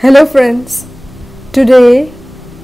Hello friends, today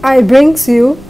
I brings you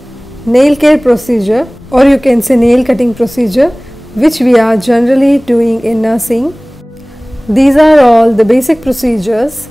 nail care procedure or you can say nail cutting procedure which we are generally doing in nursing. These are all the basic procedures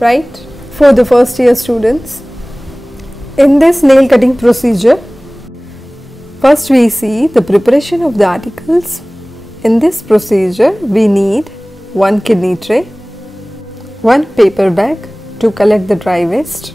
right for the first year students. In this nail cutting procedure, first we see the preparation of the articles. In this procedure we need one kidney tray, one paper bag, to collect the dry waste,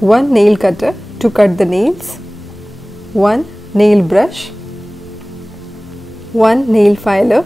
one nail cutter to cut the nails, one nail brush, one nail filer,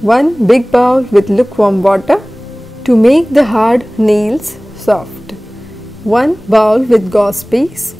one big bowl with lukewarm water to make the hard nails soft, one bowl with gauze piece.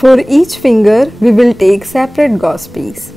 For each finger we will take separate gauze piece.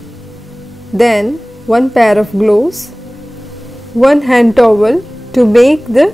Then one pair of gloves, one hand towel to make the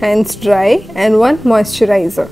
hands dry and one moisturizer.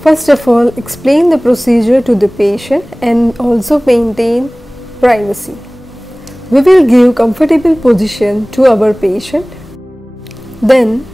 First of all, explain the procedure to the patient and also maintain privacy. We will give comfortable position to our patient. Then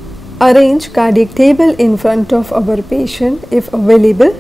arrange cardiac table in front of our patient if available.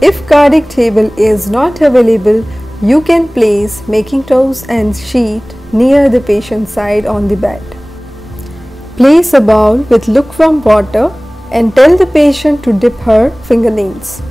If cardiac table is not available, you can place making towels and sheet near the patient side on the bed. Place a bowl with lukewarm water and tell the patient to dip her fingernails.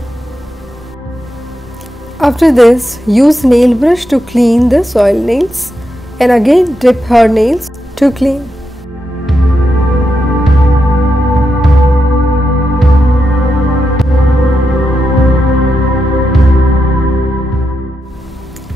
After this, use nail brush to clean the soil nails and again dip her nails to clean.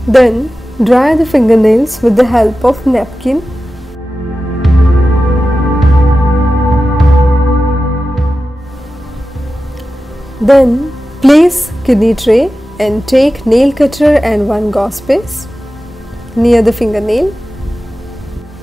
Then dry the fingernails with the help of napkin Then place kidney tray and take nail cutter and one gauze piece near the fingernail.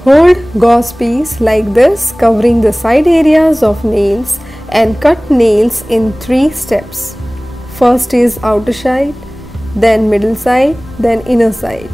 Hold gauze piece like this covering the side areas of nails and cut nails in three steps. First is outer side, then middle side, then inner side.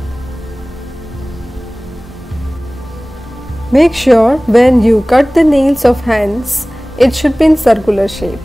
Make sure when you cut the nails of hands, it should be in circular shape.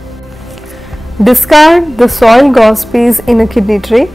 Discard the soil gauze piece in a kidney tray.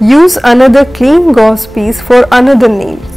Use another clean gauze piece for another nail.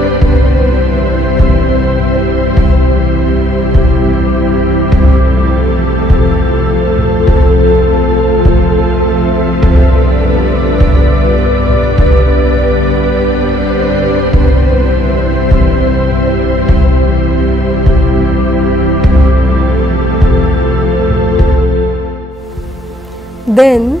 Then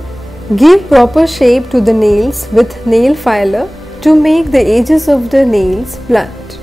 give proper shape to the nails with nail filer to make the edges of the nails blunt.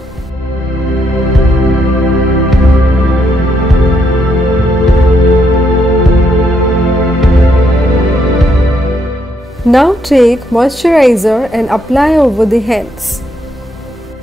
Now take moisturizer and apply over the hands.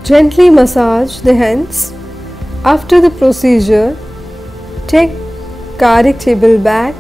Gently massage the hands. After the procedure, take cardiac table back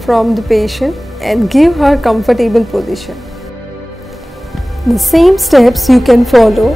from the patient and give her comfortable position. The same steps you can follow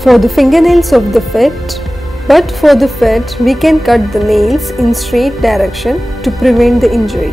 for the fingernails of the foot but for the foot we can cut the nails in straight direction to prevent the injury.